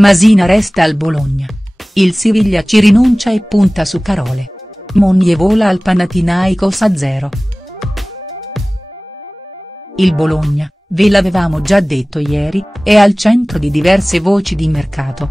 Masina resta al Bologna. Il Siviglia ci rinuncia e punta su Carole. Monie vola al Panathinaikos a zero. Il Bologna, ve l'avevamo già detto ieri, è al centro di diverse voci di mercato.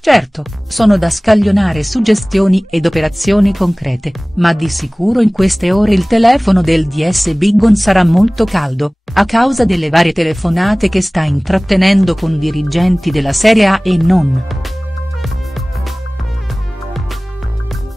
Certo, sono da scaglionare suggestioni ed operazioni concrete, ma di sicuro in queste ore il telefono del DS Biggon sarà molto caldo, a causa delle varie telefonate che sta intrattenendo con dirigenti della Serie A e non.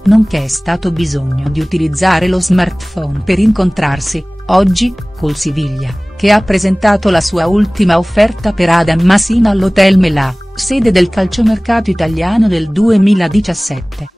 Non che è stato bisogno di utilizzare lo smartphone per incontrarsi, oggi, col Siviglia, che ha presentato la sua ultima offerta per Adam Massina all'Hotel Melà sede del calciomercato italiano del 2017.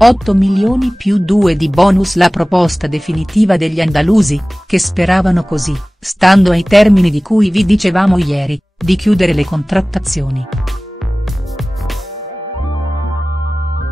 8 milioni più 2 di bonus la proposta definitiva degli andalusi, che speravano così, stando ai termini di cui vi dicevamo ieri, di chiudere le contrattazioni.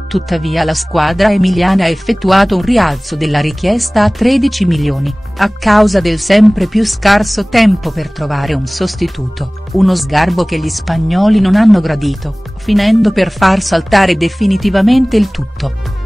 tuttavia la squadra emiliana ha effettuato un rialzo della richiesta a 13 milioni, a causa del sempre più scarso tempo per trovare un sostituto, uno sgarbo che gli spagnoli non hanno gradito, finendo per far saltare definitivamente il tutto.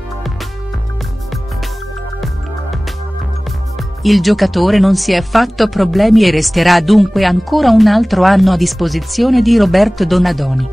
Il giocatore non si è fatto problemi e resterà dunque ancora un altro anno a disposizione di Roberto Donadoni.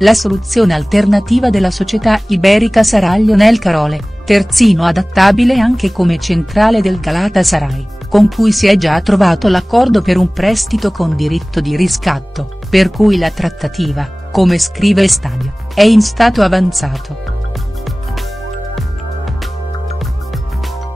La soluzione alternativa della società iberica sarà Lionel Carole, terzino adattabile anche come centrale del Galatasaray, con cui si è già trovato l'accordo per un prestito con diritto di riscatto, per cui la trattativa, come scrive Stadio, è in stato avanzato.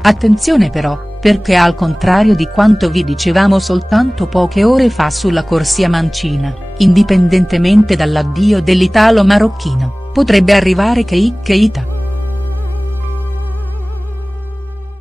Attenzione però, perché al contrario di quanto vi dicevamo soltanto poche ore fa sulla corsia mancina, indipendentemente dall'addio dell'italo marocchino, potrebbe arrivare Keik Keita.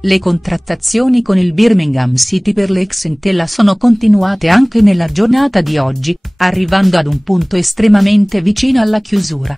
Le contrattazioni con il Birmingham City per l'ex Entella sono continuate anche nella giornata di oggi, arrivando ad un punto estremamente vicino alla chiusura.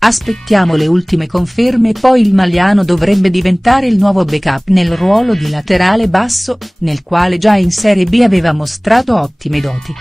Aspettiamo le ultime conferme e poi il Maliano dovrebbe diventare il nuovo backup nel ruolo di laterale basso, nel quale già in Serie B aveva mostrato ottime doti.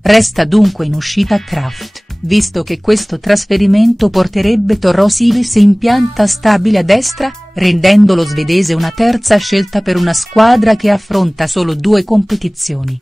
Resta dunque in uscita Kraft, visto che questo trasferimento porterebbe Torrosilis in pianta stabile a destra, rendendo lo svedese una terza scelta per una squadra che affronta solo due competizioni.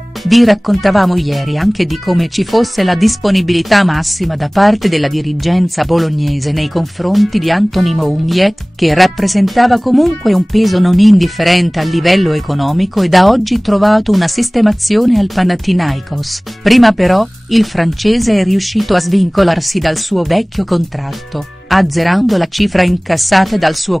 Vi raccontavamo ieri anche di come ci fosse la disponibilità massima da parte della dirigenza bolognese nei confronti di Anthony Mounier, che rappresentava comunque un peso non indifferente a livello economico e da oggi trovato una sistemazione al Panathinaikos, prima però, il francese è riuscito a svincolarsi dal suo vecchio contratto, azzerando la cifra incassata dal suo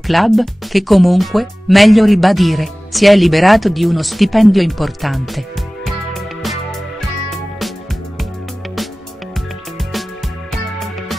club, che comunque, meglio ribadire, si è liberato di uno stipendio importante.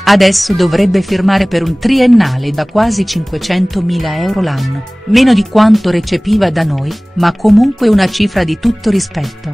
Adesso dovrebbe firmare per un triennale da quasi 500.000 euro l'anno, meno di quanto recepiva da noi, ma comunque una cifra di tutto rispetto.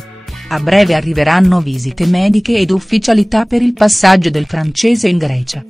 A breve arriveranno visite mediche ed ufficialità per il passaggio del francese in Grecia.